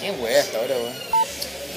Qué wea hasta ahora,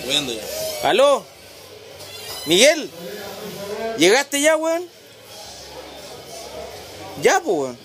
weón. ya. ¿Aló? Miguel, ¿llegaste ya, weón? Ya, pues, weón.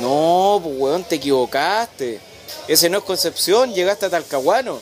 No, pues, weón, te equivocaste. Ese no es Concepción, llegaste a Talcahuano.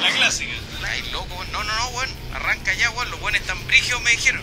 La clásica. Ay, loco, no, no, no, weón. Arranca ya, weón. Los buenos están brigios, me dijeron.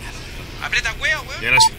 Aprieta hueá, weón. Ya gracias.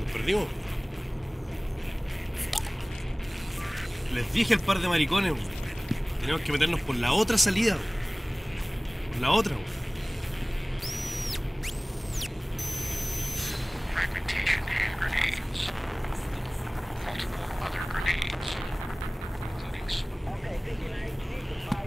Nos perdimos. Les dije al par de maricones, weón. Tenemos que meternos por la otra salida, weón. Por la otra, weón.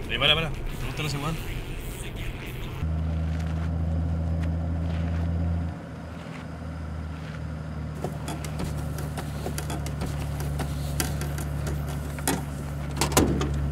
Eh, para, para. ¿Te gusta la semana?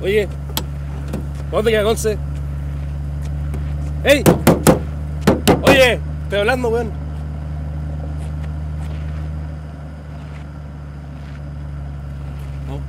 Oye, ¿dónde queda Conce? ¡Ey! Oye, estoy hablando, weón. No.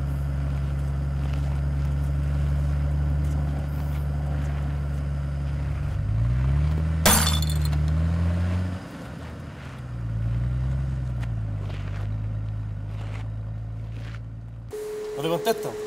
No te contesta.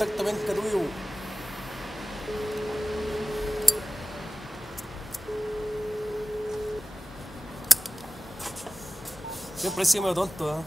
Penca tuyo. Siempre he sido medio tonto, ¿eh?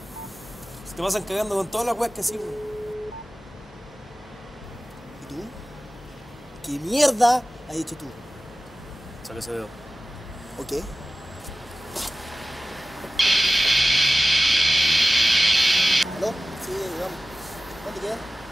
Se te pasan cagando con todas las weas que weón. ¿Y tú? ¿Qué mierda has hecho tú? Saca ese dedo. ¿Ok? ¿Aló? Sí, vamos. ¿Dónde queda?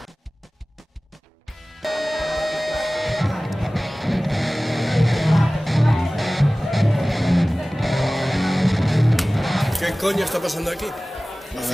Coño está pasando aquí?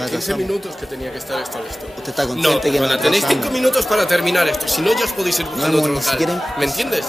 Hace 15 minutos que tenía que estar esto listo. Usted está No, consciente que Juana, tenéis atrasamos. 5 minutos para terminar esto. Si no, ya os podéis ir buscando no, otro no, si local. quieren- ¿Me entiendes?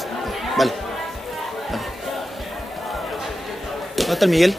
Vale. Vale. ¿Dónde está el Miguel?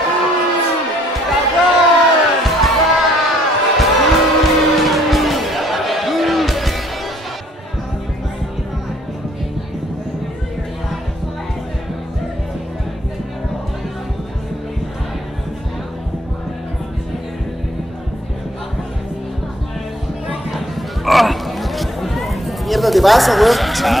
Te pasa, weón? Estaba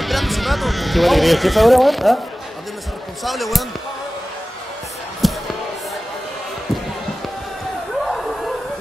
esperando hace rato. ¿Qué va a tener el jefe ahora, weón? ¿Ah? Hablemos ser responsable, weón.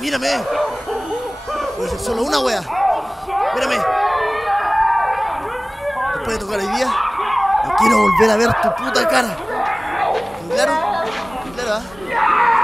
Mírame. Puede ser solo una wea. Mírame. Después de tocar hoy día, no quiero volver a ver tu puta cara. ¿Y claro? ¿Y claro, ah? Ah,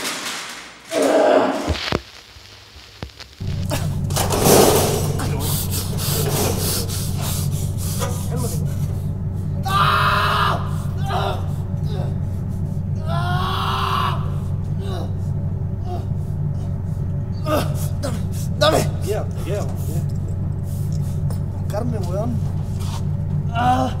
Uh.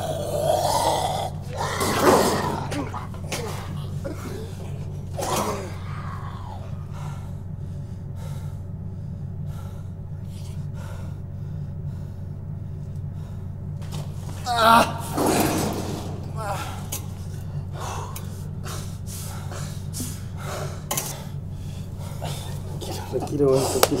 そ切ろうそ切ろう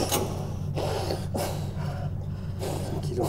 そ切ろう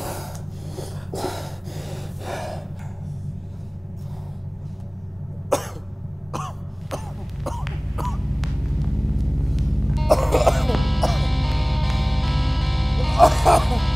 Ha ha ha!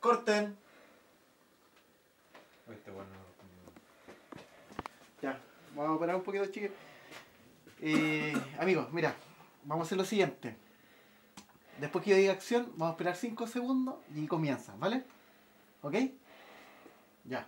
Corten. Ya, vamos a parar un poquito, chicos. Eh, amigos, mira, vamos a hacer lo siguiente. Después que yo diga acción, vamos a esperar 5 segundos y comienza, ¿vale? ¿Ok? Ya.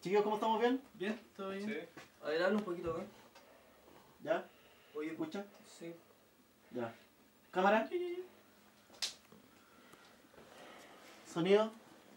Chicos, ¿cómo estamos? ¿Bien? Bien, todo bien. A ver, habla un poquito acá. ¿Ya? ¿Oye, escucha? Sí. Ya. ¿Cámara? Sonido.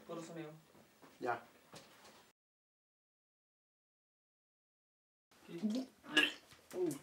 Puro sonido. Ya.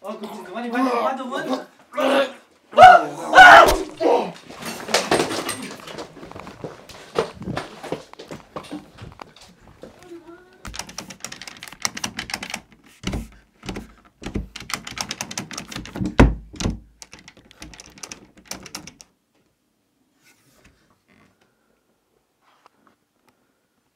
어, 그 많이 많이 많이 많이